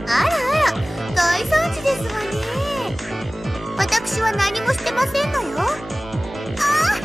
あらあら大惨事ですわね。私は何もしてませんのよ。ああれ？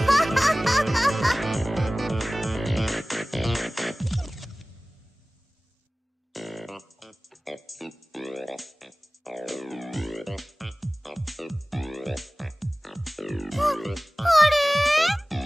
レ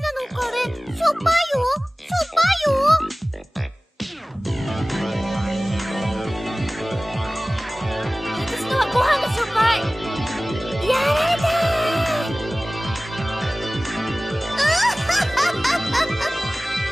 ナのカレーしょっぱいよ。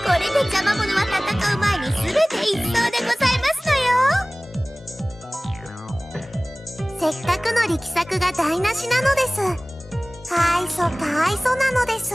これで邪魔者は戦う前に全て一掃でございますのよ。せっかくの力作が台無しなのです。かわいそかわいそなのです。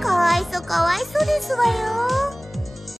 かわいそかわいそですわよ。